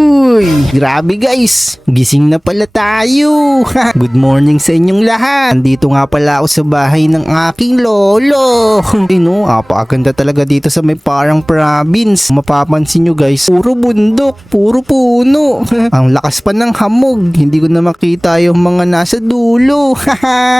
Uy, grabe guys. Gising na pala tayo. Good morning sa inyong lahat. Nandito nga pala ako sa bahay ng aking lolo. Ay no, apakaganda talaga dito sa may parang province. Mapapansin nyo guys, puro bundok, puro puno. Ang lakas pa ng hamog. Hindi ko na makita yung mga nasa dulo.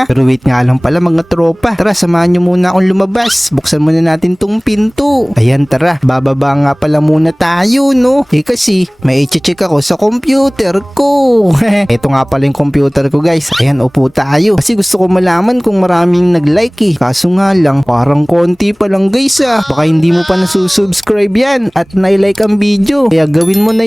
Pero wait nga lang pala mga tropa. Tara, samahan nyo muna akong lumabas. Buksan muna natin tong pinto. Ayan, tara. Bababa nga pala muna tayo, no? Eh kasi, may i-check ako sa computer ko. Ito nga pala yung computer ko, guys. Ayan, upo tayo. Kasi gusto ko malaman kung maraming nag-like eh. Kaso nga lang, parang konti pa lang, guys ah. Baka hindi mo pa nasusubscribe yan at nai-like ang video. Kaya gawin mo na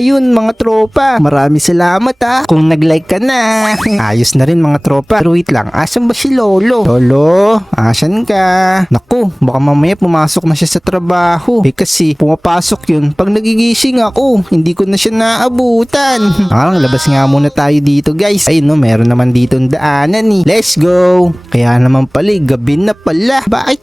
yun, mga tropa. Marami salamat ah. Kung nag-like ka na. Ayos na rin, mga tropa. Pero wait lang, asan ba si Lolo? Lolo, asan ka? Naku, baka mamaya pumasok na siya sa trabaho. Eh kasi, pumapasok yun pag nagigising ako. Hindi ko na siya naabutan. Ah, labas nga muna tayo dito guys. Ayun no, meron naman dito daanan eh. Let's go. Kaya naman pala, eh, gabi na pala. Bakit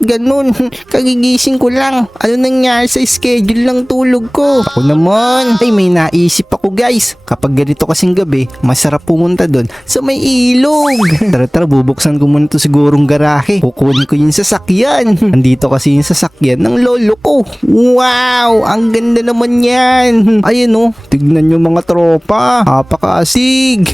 ganun? Kagigising ko lang. Ano nangyari sa schedule ng tulog ko? Ako naman. Ay, may naisip ako guys. Kapag ganito kasing gabi, masarap pumunta doon sa may ilog. tara tara, bubuksan ko muna to sigurong garahe. Kukunin ko yung sasakyan. Andito kasi yung sasakyan ng lolo ko. Wow! Ang ganda naman yan. Ayun oh, tignan nyo mga tropa. Apakasig.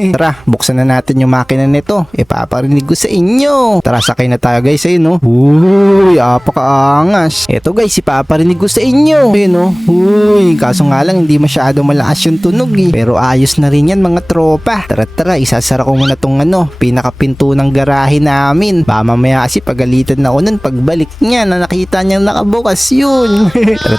Tara, buksan na natin yung makina nito. Ipaparinig ko sa inyo. Tara, sakay na tayo guys. Ayun oh. Uy, apakaangas. Eto guys, ipaparinig ko sa inyo. Ayun oh. Uy, kaso nga lang hindi masyado malakas yung tunog eh. Pero ayos na rin yan mga tropa. Tara tara, isasara ko muna tong ano, pinakapinto ng garahe namin. Ba mamaya kasi pagalitan na ako nun pagbalik niya na nakita niya nakabukas yun. tara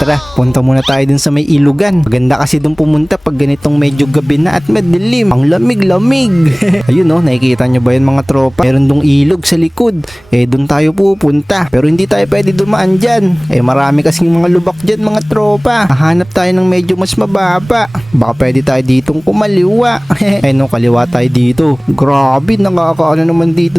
tara, punta muna tayo dun sa may ilugan. Maganda kasi dun pumunta pag ganitong medyo gabi na at madilim. Ang lamig-lamig. Ayun oh, nakikita nyo ba yun mga tropa? Meron dong ilog sa likod. Eh, dun tayo pupunta. Pero hindi tayo pwede dumaan dyan. Eh, marami kasing mga lubak dyan mga tropa. Hahanap tayo ng medyo mas mababa. Baka pwede tayo ditong kumaliwa. eh, no, kaliwa tayo dito. Grabe, nakakaano naman dito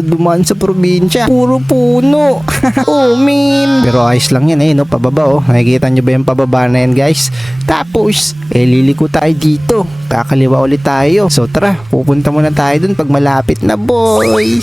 dumaan sa probinsya. Puro puno. oh, min. Pero ayos lang yan eh, no? Pababa oh. Nakikita nyo ba yung pababa na yan guys? Tapos, eh, liliko tayo dito. Kakaliwa ulit tayo. So tara, pupunta muna tayo dun pag malapit na boy.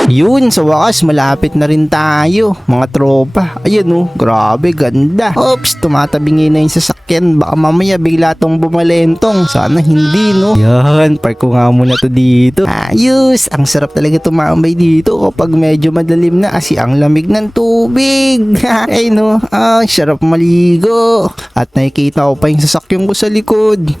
Yun, sa wakas, malapit na rin tayo, mga tropa. Ayan oh, grabe, ganda. Oops, tumatabingi na yung sasakyan. Baka mamaya bigla tong bumalentong. Sana hindi, no? Yan, park ko nga muna to dito. Ayos, ang sarap talaga tumambay dito kapag medyo madalim na kasi ang lamig ng tubig. Ay no, ah, sarap maligo. At nakikita ko pa yung sasakyan ko sa likod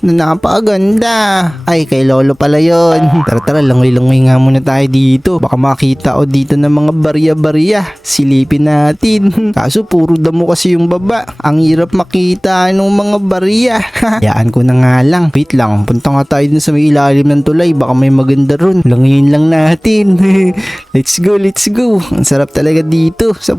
na napakaganda. Ay, kay Lolo pala yon. Tara tara, langoy-langoy nga muna tayo dito. Baka makita o dito ng mga barya-barya. Silipin natin. Kaso puro damo kasi yung baba. Ang hirap makita ng mga barya. Hayaan ko na nga lang. Wait lang, punta nga tayo dun sa may ilalim ng tulay. Baka may maganda ron. Langoyin lang natin. let's go, let's go. Ang sarap talaga dito sa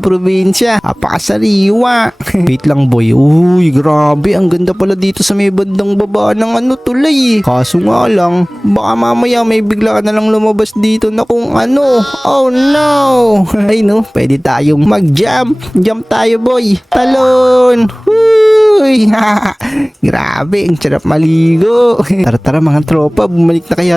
probinsya. Apakasariwa. Wait lang boy. Uy, grabe. Ang ganda pala dito sa may bandang baba ng ano tulay. Kaso nga lang, baka mamaya may bigla na lang lumabas dito na kung ano. Oh no. Ay no, pwede tayong mag-jump. Jump tayo boy. Talon. Uy. grabe, ang sarap maligo. tara tara mga tropa, bumalik na kaya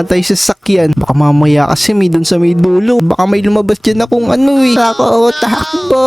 tayo sa sakyan. Baka mamaya kasi may dun sa may dulo. Baka may lumabas dyan na ano eh. Ako, takbo.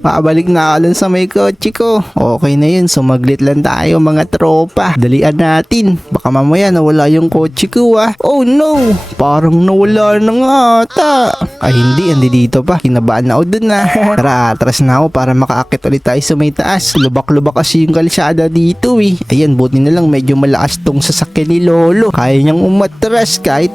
Pabalik na ako sa may kotse ko. Okay na yun, sumaglit lang tayo mga tropa. Dalian natin. Baka mamaya nawala yung kotse ko ah. Oh no, parang nawala na nga ata. Ay hindi, andi dito pa. Kinabaan na ako dun ah. Tara, atras na ako para makaakit ulit tayo sa may taas. Lubak-lubak kasi yung kalsada dito eh. Ayan, buti na lang medyo malakas tong sasakyan ni Lolo. Kaya niyang umatras kahit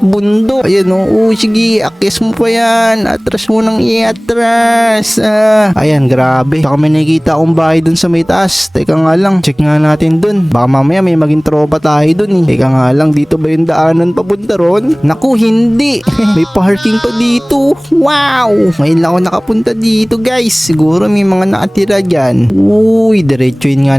bundok. Ayan oh, oh sige, akis mo pa yan. Atras mo nang iatras. Ah, ayan, grabe. Baka may nakikita akong bahay dun sa may taas. Teka nga lang, check nga natin dun. Baka mamaya may maging tropa tayo dun eh. Teka nga lang, dito ba yung daanan papunta ron? Naku, hindi. may parking pa dito. Wow! Ngayon lang ako nakapunta dito guys. Siguro may mga nakatira dyan. Uy, diretsuin nga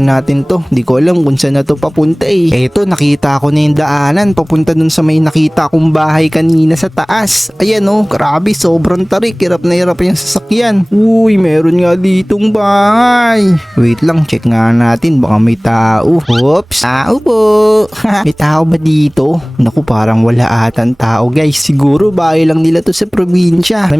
natin to. Di ko alam kung saan na to papunta eh. Eto, nakita ko na yung daanan. Papunta dun sa may nakita kong bahay kanina sa taas. Ayan oh, grabe, sobrang tarik. Hirap na hirap yung sasakyan. Uy, meron nga ditong bahay. Wait lang, check nga natin. Baka may tao. Oops, tao po. may tao ba dito? Naku, parang wala atan tao guys. Siguro bahay lang nila to sa probinsya. Na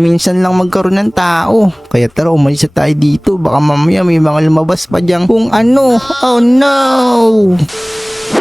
minsan lang magkaroon ng tao. Kaya tara, umalis tayo dito. Baka mamaya may mga lumabas pa dyan kung ano. Oh no! no!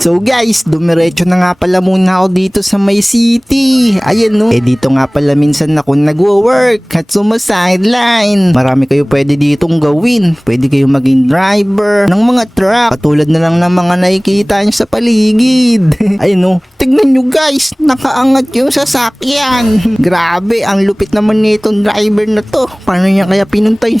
So guys, dumiretso na nga pala muna ako dito sa may city. Ayan no. Eh dito nga pala minsan ako nagwo-work at sumasideline. Marami kayo pwede ditong gawin. Pwede kayo maging driver ng mga truck. Katulad na lang ng mga nakikita nyo sa paligid. Ayan no. Tignan nyo guys, nakaangat yung sasakyan. Grabe, ang lupit naman nitong driver na to. Paano niya kaya pinunta yung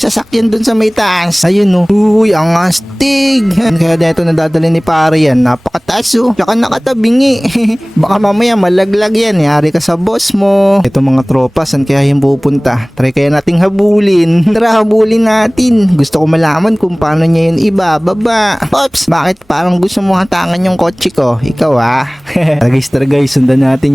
sasakyan dun sa may taas? Ayun no. Uy, ang astig. Kaya dito nadadala ni pare yan. Napakataas oh. Tsaka nakatabingi. Baka mamaya malaglag yan. Yari ka sa boss mo. Ito mga tropa, saan kaya yung pupunta? Try kaya nating habulin. Tara, habulin natin. Gusto ko malaman kung paano niya yun ibababa. Ops, bakit parang gusto mo hatangan yung kotse ko? Ikaw ah. guys, tara guys, sundan natin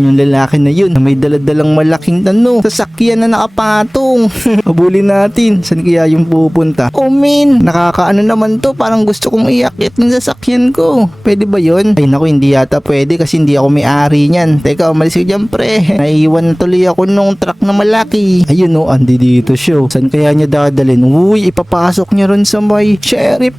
yung lalaki na yun na may daladalang malaking ano, sasakyan na nakapatong. habulin natin. Saan kaya yung pupunta? Oh min, nakakaano naman to. Parang gusto kong iakit ng sasakyan ko. Pwede ba yun? Ay naku, hindi yata pwede kasi hindi ako may-ari niyan. Teka, umalis ka dyan pre. Naiiwan na tuloy ako nung truck na malaki. Ayun o, andi dito siya. Saan kaya niya dadalhin? Uy, ipapasok niya ron sa may sheriff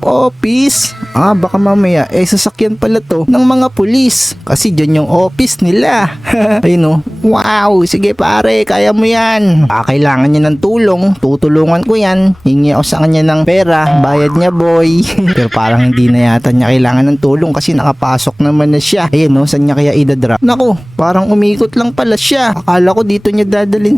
office. Ah, baka mamaya, eh sasakyan pala to ng mga pulis. Kasi dyan yung office nila. Ayun o. Wow, sige pare, kaya mo yan. Ah, kailangan niya ng tulong. Tutulungan ko yan. Hingi ako sa kanya ng pera. Bayad niya boy. Pero parang hindi na yata niya kailangan ng tulong kasi nakapasok naman na siya. Ayun no, saan niya kaya idadrop? Naku, parang umikot lang pala siya. Akala ko dito niya dadalhin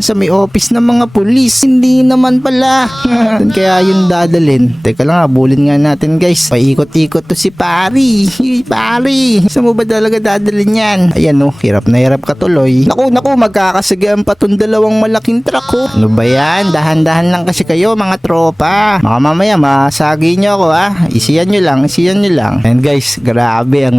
sa may office ng mga pulis. Hindi naman pala. Saan kaya yung dadalhin? Teka lang, habulin nga natin guys. Paikot-ikot to si Pari. Pari, saan mo ba talaga dadalhin yan? Ayan no, hirap na hirap ka tuloy. Naku, naku, magkakasagaan pa tong dalawang malaking truck ko. Ano ba yan? Dahan-dahan lang kasi kayo mga tropa. Baka mamaya masagi nyo ako ha. Isiyan nyo lang, isiyan nyo lang. And guys, grabe ang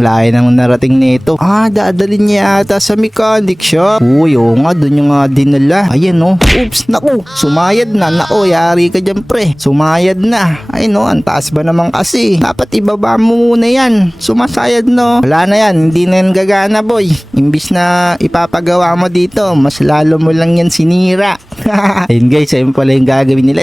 layo ng narating nito. Ah, dadalhin niya ata sa mechanic shop. Uy, oo nga, dun yung nga dinala. Ayan no. Oops, naku, sumayad na. Naku, yari ka dyan pre. Sumayad na. Ay no, ang taas ba naman kasi? Dapat ibaba mo muna yan. Sumasayad no. Wala na yan, hindi na yan gagana boy. Imbis na ipapagawa mo dito, mas lalo mo lang yan sinira. Ayun guys, ayun pala yung gagawin nila.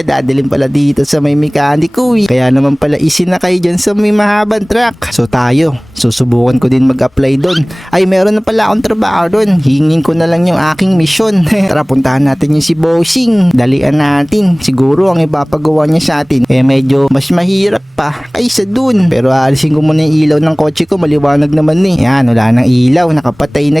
Dadalhin pala dito sa may eh. Kaya naman pala isin na kayo dyan sa may mahabang truck. So tayo, susubukan ko din mag-apply doon. Ay, meron na pala akong trabaho doon. Hingin ko na lang yung aking mission. Tara, puntahan natin yung si Bossing. Dalian natin. Siguro ang ipapagawa niya sa atin. Eh, medyo mas mahirap pa kaysa dun. Pero aalisin ko muna yung ilaw ng kotse ko. Maliwanag naman eh. Yan, wala nang ilaw. Nakapatay na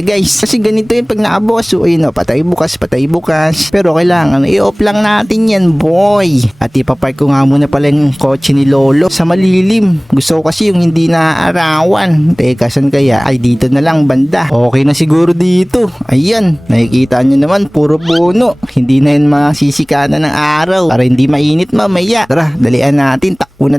guys. Kasi ganito yung pag naaboss. So, ayun, oh, patay bukas, patay bukas. Pero kailangan i-off lang natin yan, boy. At ipapark ko nga muna pala yung kotse ni Lolo sa malilim. Gusto ko kasi yung hindi naaarawan. Teka, saan kaya? Ay, dito na lang, banda. Okay na siguro dito. Ayan, nakikita nyo naman, puro puno. Hindi na yun masisikanan ng araw para hindi mainit mamaya. Tara, dalian natin. Takbo na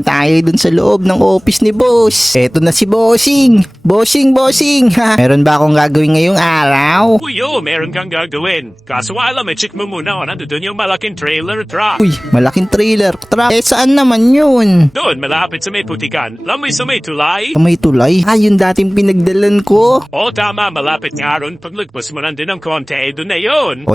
tayo dun sa loob ng office ni boss. Eto na si bossing. Bossing, bossing. Ha? Meron ba akong gagawin ngayong araw? Kuyo, meron kang gagawin. Kaso alam, eh, check mo muna kung nandun yung malaking trailer truck. Uy, malaking trailer. Truck. Eh, saan naman yun? Doon, malapit sa may putikan. Alam mo yung sa may tulay? May tulay? Ah, yung dating pinagdalan ko. O tama, malapit nga ron. Paglagpas mo nandun ng konti, eh, doon na yun. O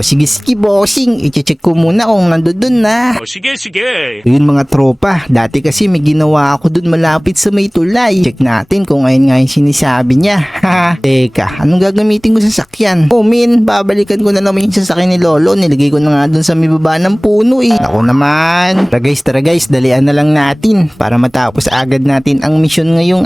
sige, sige, bossing. I-check ko muna kung nandun na. O sige, sige. Yun mga tropa, dati kasi may ginawa ako dun malapit sa may tulay. Check natin kung ayun nga yung sinisabi niya. Teka, anong gagamitin ko sa sakyan? Oh min, babalikan ko na naman yung sasakyan ni Lolo. Nilagay ko na nga dun sa may baba ng puno eh. Ako naman. Tara guys, tara guys, dalian na lang natin para matapos agad natin ang mission ngayong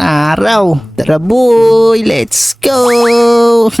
araw. Tara boy, let's go!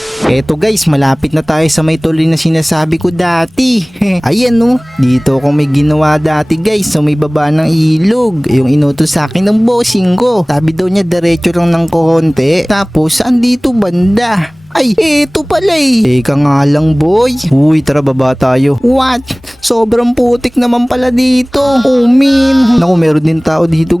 Eto guys, malapit na tayo sa may tuloy na sinasabi ko dati. Ayan no, dito ako may ginawa dati guys sa may baba ng ilog. Yung inutos sa akin ng bossing ko. Sabi daw niya diretso lang ng konti. Tapos, saan dito banda? Ay, eto pala eh. Eka nga lang boy. Uy, tara baba tayo. What? Sobrang putik naman pala dito. Oh, min. Naku, meron din tao dito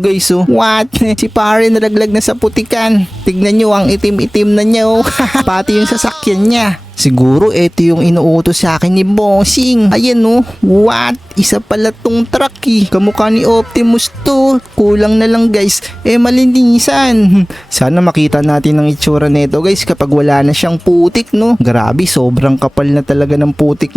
guys oh. What? Si pare nalaglag na sa putikan. Tignan nyo ang itim-itim na niya oh. Pati yung sasakyan niya. Siguro eto yung inuutos sa akin ni Bossing. Ayan oh. What? Isa pala tong truck eh. Kamukha ni Optimus to. Kulang na lang guys. Eh malinisan. Sana makita natin ang itsura nito guys kapag wala na siyang putik no. Grabe sobrang kapal na talaga ng putik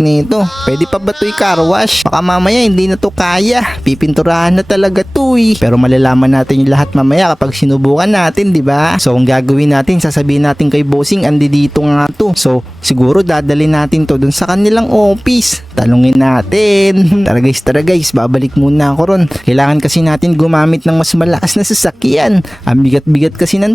nito. Pwede pa ba to'y car wash? Baka mamaya hindi na to kaya. Pipinturahan na talaga to eh. Pero malalaman natin yung lahat mamaya kapag sinubukan natin, di ba? So ang gagawin natin, sasabihin natin kay Bossing, andi dito nga to. So siguro dadalhin natin to dun sa kanilang office. Talungin natin. Tara guys, tara guys, babalik muna ako ron. Kailangan kasi natin gumamit ng mas malakas na sasakyan. Ang bigat-bigat kasi ng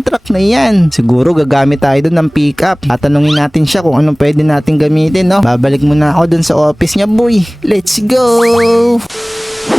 truck na yan. Siguro gagamit tayo dun ng pickup. Tatanungin natin siya kung anong pwede natin gamitin, no? Babalik muna ako dun sa office niya, boy. Let's go!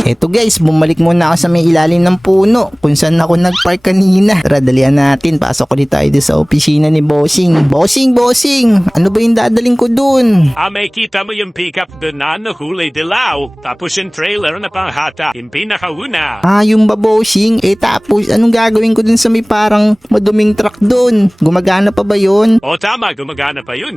Eto guys, bumalik muna ako sa may ilalim ng puno kung saan ako nagpark kanina. Tara, dalian natin. Pasok ko tayo doon sa opisina ni Bossing. Bossing, Bossing! Ano ba yung dadaling ko dun? Ah, may kita mo yung pickup doon na nahuli dilaw. Tapos yung trailer na panghata. Yung pinakauna. Ah, yung ba Bossing? Eh tapos, anong gagawin ko dun sa may parang maduming truck dun? Gumagana pa ba yun? O tama, gumagana pa yun.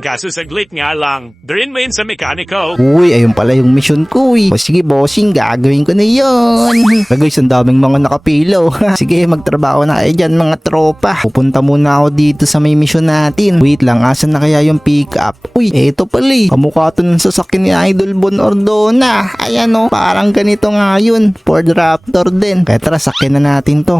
Kaso saglit nga lang. Darin mo yun sa mekaniko. Uy, ayun pala yung mission ko eh. O sige, bossing, gagawin ko na yun. Pero guys, ang daming mga nakapilaw. sige, magtrabaho na kayo dyan, mga tropa. Pupunta muna ako dito sa may mission natin. Wait lang, asan na kaya yung pick up? Uy, eto pala eh. Kamukha to ng sasakyan ni Idol Bon Ordona. Ayan o, parang ganito nga yun. Ford Raptor din. Kaya tara, sakyan na natin to.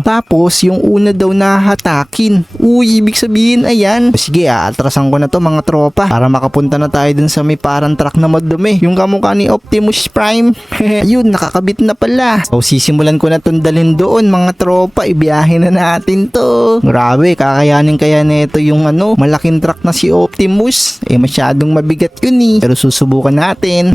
Tapos, yung una daw nahatakin. Uy, ibig sabihin, ayan. Sige, aatrasan ko na to mga tropa. Para makapunta na tayo dun sa may parang truck na madumi. Yung kamukha ni Optimus Prime. Ayun, nakakabit na pala. So, sisimulan ko na tong dalhin doon mga tropa. Ibiyahin na natin to. Grabe, kakayanin kaya nito yung ano, malaking truck na si Optimus. Eh, masyadong mabigat yun eh. Pero susubukan natin.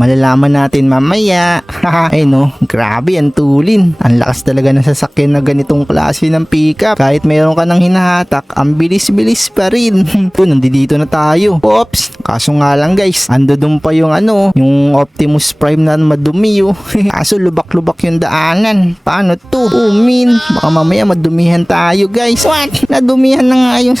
Malalaman natin mamaya. Ay no, grabe ang tulin. Ang lakas talaga ng sasakyan na ganitong klase ng pickup. Kahit meron ka ng hinahatak, ang bilis-bilis pa rin. Yun, nandito na tayo. Oops, kaso nga lang guys, ando dun pa yung ano, yung Optimus Prime na madumi oh. kaso lubak-lubak yung daanan. Paano to? Oh, min, baka mamaya madumihan tayo guys. What? Nadumihan na nga yung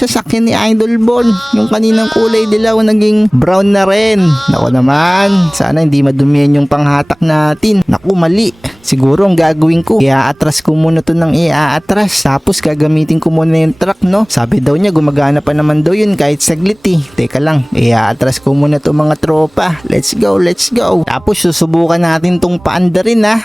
sasakyan ni Idol Bon. Yung kaninang kulay dilaw naging brown na rin. Nako naman, sana hindi madumihan yung panghatak natin. Naku, mali. Siguro ang gagawin ko, i-atras ko muna to ng i-atras. Tapos gagamitin ko muna yung truck, no? Sabi daw niya, gumagana pa naman daw yun kahit saglit eh. Teka lang, i-atras ko muna to mga tropa. Let's go, let's go. Tapos susubukan natin tong paanda rin ha.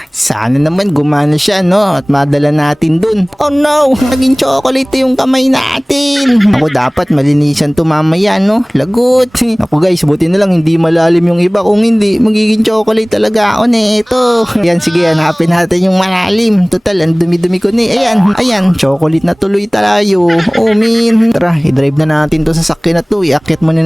Sana naman gumana siya, no? At madala natin dun. Oh no, naging chocolate yung kamay natin. Ako dapat malinisan to mamaya, no? Lagot. Ako guys, buti na lang hindi malalim yung iba. Kung hindi, magiging chocolate talaga ako nito. Yan, sige, hanapin natin yung malalim. Total, ang dumi-dumi ko ni. Ayan, ayan, chocolate na tuloy tayo. Oh, min. Tara, i-drive na natin to sa sakyan na to. Iakyat muna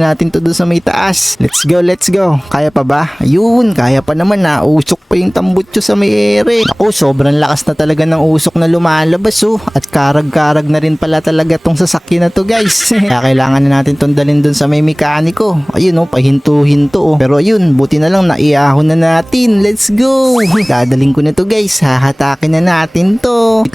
natin to doon sa may taas. Let's go, let's go. Kaya pa ba? Ayun, kaya pa naman na. Usok pa yung tambutso sa may ere. Ako, sobrang lakas na talaga ng usok na lumalabas oh. At karag-karag na rin pala talaga tong sasakyan na to guys. Kaya kailangan na natin tong dalhin dun sa may mekaniko. Ayun oh, pahinto-hinto oh. Pero ayun, buti na lang naiahon na natin. Let's go. Dadaling ko na to guys. Hahatakin na natin to. Wait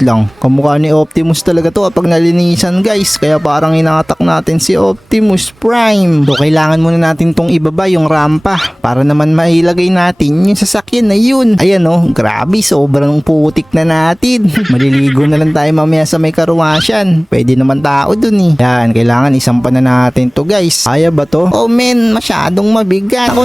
lang, kamukha ni Optimus talaga to kapag nalinisan guys. Kaya parang inatak natin si Optimus Prime. So kailangan muna natin tong ibaba yung rampa para naman mailagay natin yung sasakyan na yun. Ayan oh, grabe sobrang putik na natin. Maliligo na lang tayo mamaya sa may karuwasyan. Pwede naman tao dun eh. Yan, kailangan isampan na natin to guys. Kaya ba to? Oh men, masyadong mabigat. Ako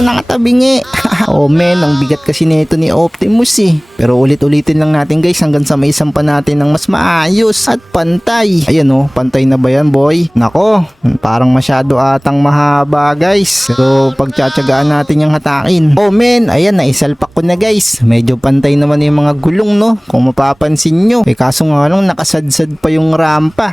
nakatabingi. oh men, ang bigat kasi nito ni Optimus eh. Pero ulit-ulitin lang natin guys hanggang sa may isampan natin ng mas maayos at pantay. Ayan oh, pantay na ba yan boy? Nako, parang masyado atang mahaba guys. Pero pagtsatsagaan natin yung hatakin. Oh men, ayan naisalpak ko na guys. Medyo pantay naman yung mga gulong no. Kung mapapansin nyo. Eh kaso nga lang nakasadsad pa yung rampa.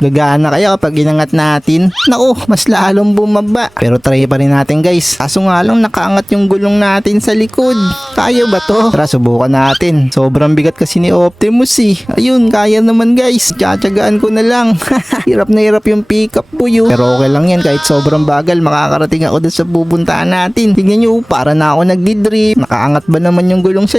Gagana kaya kapag inangat natin. Nako, mas lalong bumaba. Pero try pa rin natin guys. Kaso nga lang nakaangat yung gulong natin sa likod. Kaya ba to? Tara subukan natin. Sobrang bigat kasi ni Optimus eh. Ayun, kaya naman guys. Tsatsagaan ko na lang. hirap na hirap yung pickup po yun. Pero okay lang yan kahit sobrang bagal. Makakarating ako doon sa pupuntaan natin. Tingnan nyo, para na ako nagdi-drip. Nakaangat ba naman yung gulong sa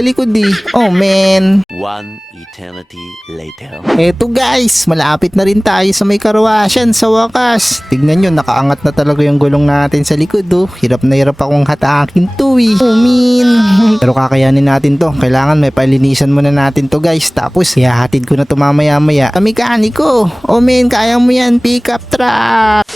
likod eh. Oh man. One eternity later. Eto guys, malapit na rin tayo sa may karwasyan sa wakas. Tignan nyo, nakaangat na talaga yung gulong natin sa likod oh. Hirap na hirap akong hatakin to eh. Oh man. Pero kakayanin natin to. Kailangan may palinisan muna natin to guys. Tapos ihahatid ko na to mamaya maya. Sa mekaniko. Oh man, kaya mo yan. Pick up truck.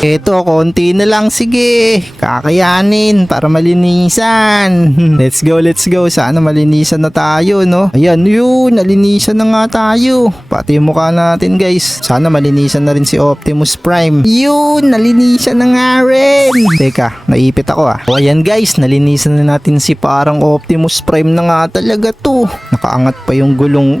Eto, konti na lang. Sige, kakayanin para malinisan. Let's go, let's go. Sana malinisan na tayo, no? Ayan, yun. Nalinisan na nga tayo. Pati yung mukha natin, guys. Sana malinisan na rin si Optimus Prime. Yun, nalinisan na nga rin. Teka, naipit ako ah. O ayan guys, nalinisan na natin si parang Optimus Prime na nga talaga to. Nakaangat pa yung gulong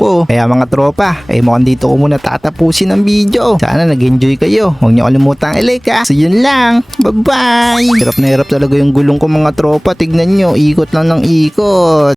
ko. Kaya mga tropa, eh mukhang dito ko muna tatapusin ang video. Sana nag-enjoy kayo. Huwag niyo kalimutang i-like ha. So yun lang. Bye-bye. Hirap na hirap talaga yung gulong ko mga tropa. Tignan nyo, ikot lang ng ikot.